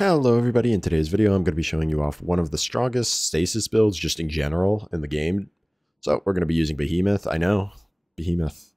Hello everybody, in today's video I'm going to be showing you off one of the strongest stasis builds just in general in the game. So we're going to be using Behemoth, I know, Behemoth.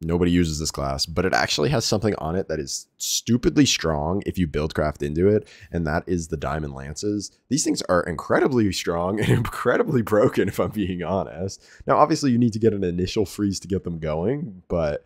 Nobody uses this class, but it actually has something on it that is stupidly strong if you build craft into it, and that is the Diamond Lances. These things are incredibly strong and incredibly broken if I'm being honest. Now obviously you need to get an initial freeze to get them going, but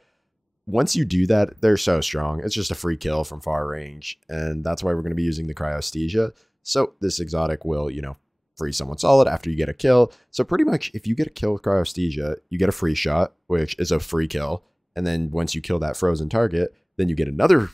once you do that, they're so strong. It's just a free kill from far range. And that's why we're going to be using the Cryosthesia. So this exotic will, you know, free someone solid after you get a kill. So pretty much if you get a kill with Cryosthesia, you get a free shot, which is a free kill. And then once you kill that frozen target, then you get another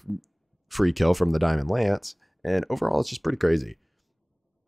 free kill from the Diamond Lance. And overall, it's just pretty crazy.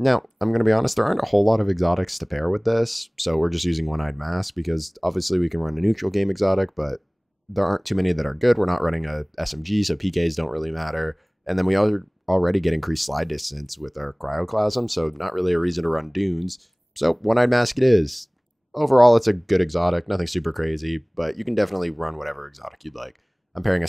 Now, I'm going to be honest, there aren't a whole lot of exotics to pair with this. So we're just using One-Eyed Mask because obviously we can run a neutral game exotic, but there aren't too many that are good. We're not running a SMG, so PKs don't really matter. And then we are already get increased slide distance with our cryoclasm, so not really a reason to run dunes. So one-eyed mask it is. Overall, it's a good exotic, nothing super crazy, but you can definitely run whatever exotic you'd like. I'm pairing a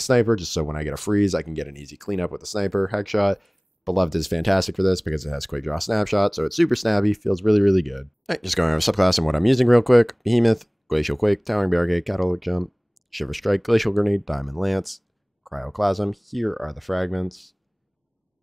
sniper just so when I get a freeze, I can get an easy cleanup with a sniper headshot. Beloved is fantastic for this because it has quick draw snapshot, so it's super snappy, feels really, really good. Just going over subclass and what I'm using real quick. Behemoth, Glacial Quake, Towering Barricade, Catalytic Jump, Shiver Strike, Glacial Grenade, Diamond Lance, Cryoclasm. Here are the fragments.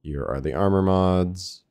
Here are the armor mods,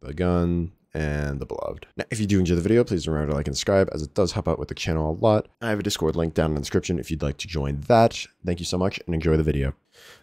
the gun, and the beloved. Now, if you do enjoy the video, please remember to like and subscribe as it does help out with the channel a lot. I have a Discord link down in the description if you'd like to join that. Thank you so much and enjoy the video.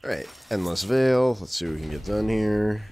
All right, Endless Vale. Let's see what we can get done here.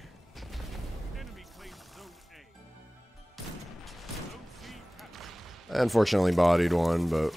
Unfortunately bodied one, but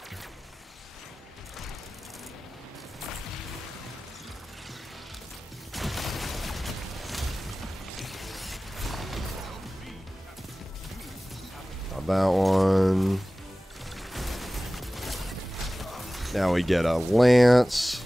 that one. Now we get a lance.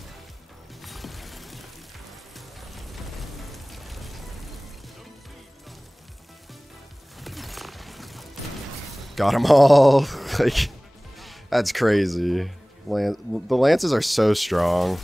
Got them all. like, that's crazy. Lan the lances are so strong.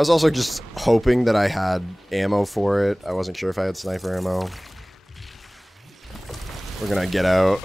I was also just hoping that I had ammo for it. I wasn't sure if I had sniper ammo. We're gonna get out.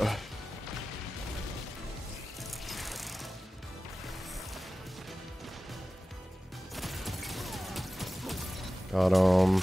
Got him.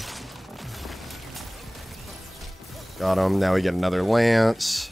Got him. Now we get another lance.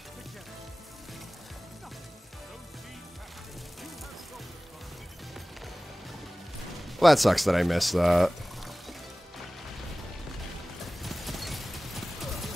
Well, that sucks that I missed that.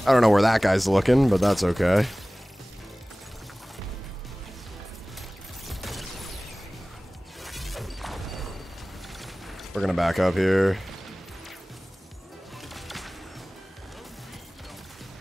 I don't know where that guy's looking, but that's okay. We're gonna back up here.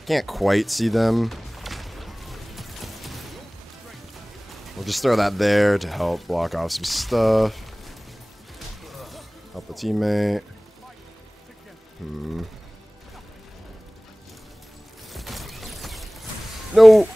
Can't quite see them. We'll just throw that there to help block off some stuff. A teammate. Hmm. No.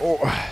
Oh.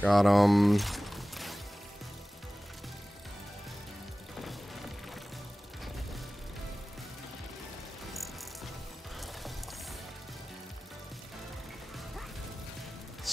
Got him.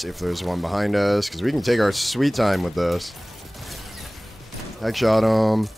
If there's one behind us, because we can take our sweet time with this. Headshot him.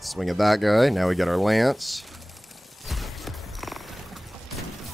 Swing at that guy. Now we get our lance.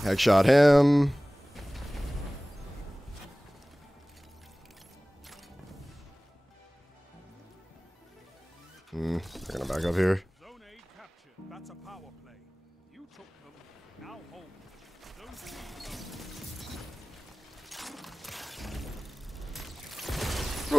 Headshot him. Hmm, we're gonna back up here.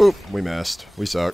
Oop, we missed. We suck.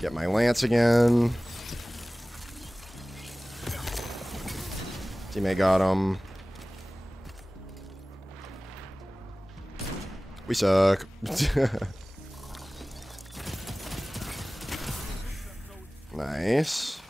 Get my lance again. Teammate got him. We suck. Nice.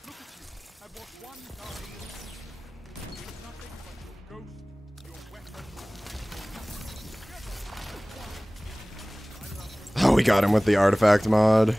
Got him with the artifact mod.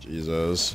Jesus.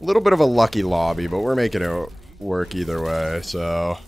A little bit of a lucky lobby, but we're making it work either way, so...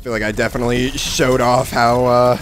I feel like I definitely showed off how uh,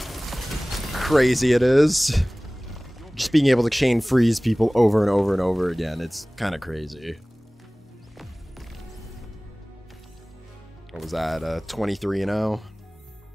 crazy it is. Just being able to chain freeze people over and over and over again, it's kind of crazy. What was that, uh, 23 and 0?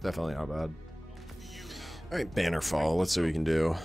Definitely not bad. Alright, Bannerfall. Let's see what we can do.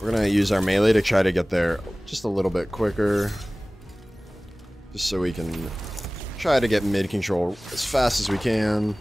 We're gonna use our melee to try to get there just a little bit quicker. Just so we can try to get mid control as fast as we can.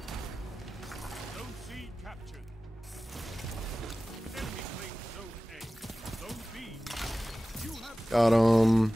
Got him.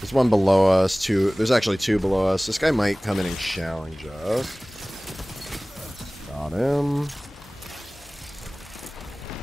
There's one below us, two. There's actually two below us. This guy might come in and challenge us. Got him.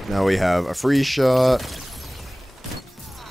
Now we have a free shot.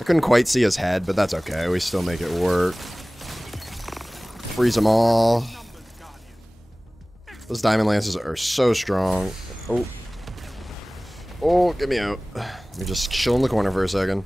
I couldn't quite see his head, but that's okay. We still make it work. Freeze them all. Those diamond lances are so strong. Oh. Oh, get me out. Let me just chill in the corner for a second.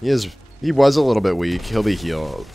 He is he was a little bit weak. He'll be healed.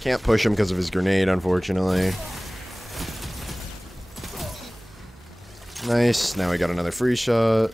Can't push him because of his grenade, unfortunately. Nice. Now we got another free shot.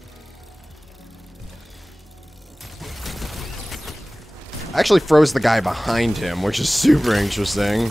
Actually froze the guy behind him, which is super interesting.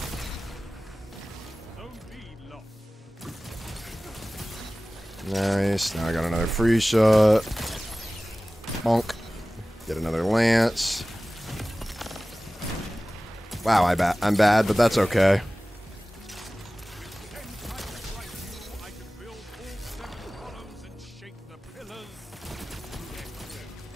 Nice. Now I got another free shot. Bonk. Get another lance. Wow, I ba I'm bad, but that's okay.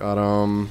Got him.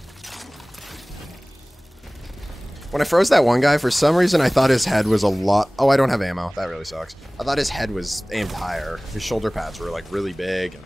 When I froze that one guy, for some reason I thought his head was a lot... Oh, I don't have ammo. That really sucks. I thought his head was aimed higher. His shoulder pads were, like, really big.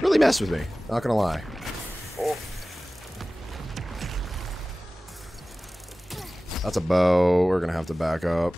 Really messed with me. Not gonna lie. Oh. That's a bow. We're gonna have to back up.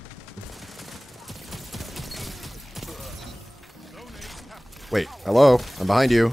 Wait, hello? I'm behind you.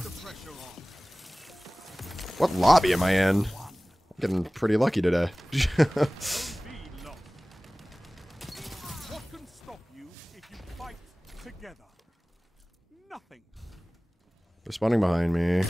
What lobby am I in? I'm getting pretty lucky today. They're spawning behind me.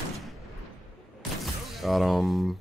Got him.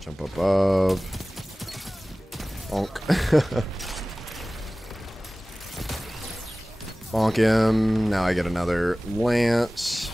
Jump above. Bonk. Bonk him. Now I get another lance.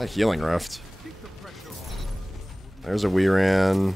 A healing rift. There's a ran,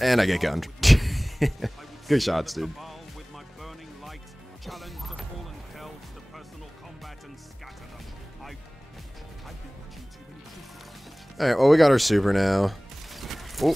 And I get gunned. Good shots, dude. Alright, well, we got our super now. Oh,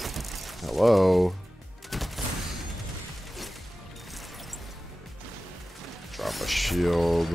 hello. Drop a shield.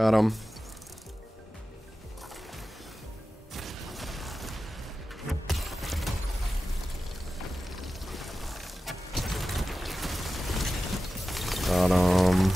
Got him. Got him.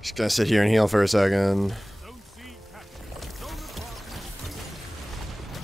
Just gonna sit here and heal for a second.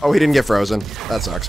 Oh, he didn't get frozen. That sucks.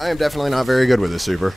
I am definitely not very good with this super.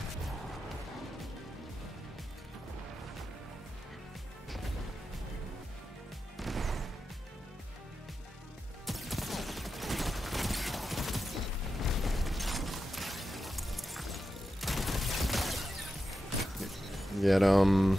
Get him.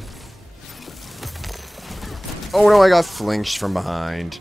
Oh no, I got flinched from behind.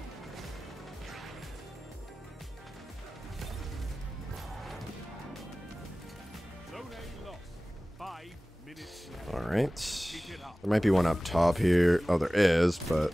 Alright. There might be one up top here. Oh, there is, but...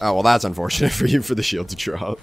Oh, well, that's unfortunate for you for the shield to drop.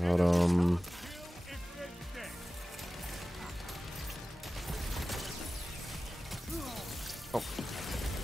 Got him. Oh.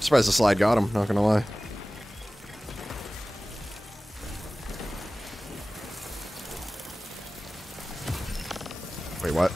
Surprised the slide got him, not gonna lie. Wait, what?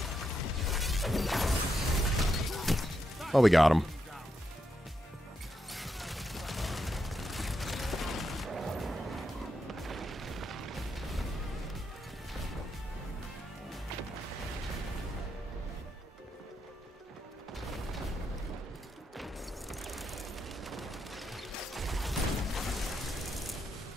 Oh, we got him.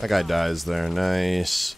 That guy dies there. Nice.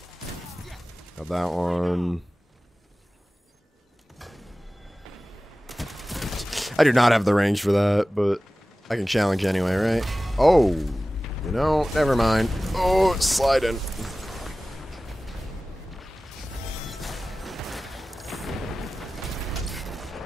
Got that one. I do not have the range for that, but I can challenge anyway, right? Oh, you know, never mind. Oh, sliding.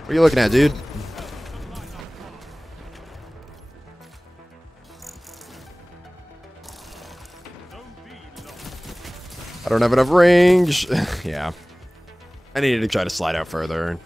What are you looking at, dude? I don't have enough range. yeah. I needed to try to slide out further.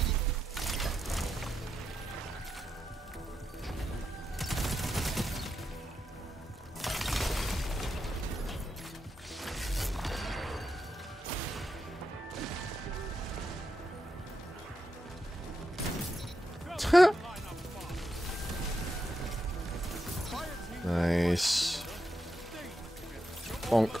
Bonk.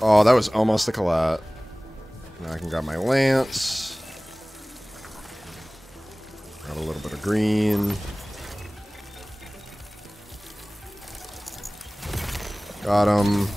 Oh, that was almost a collat. Now I can grab my lance. Got a little bit of green. Got him.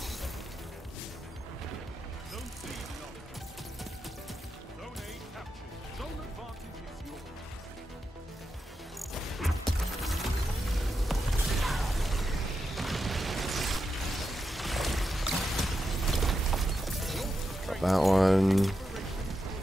That one.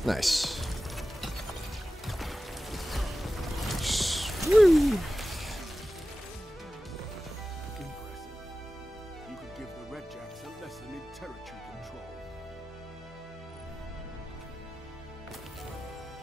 Nice.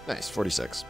Nice, 46.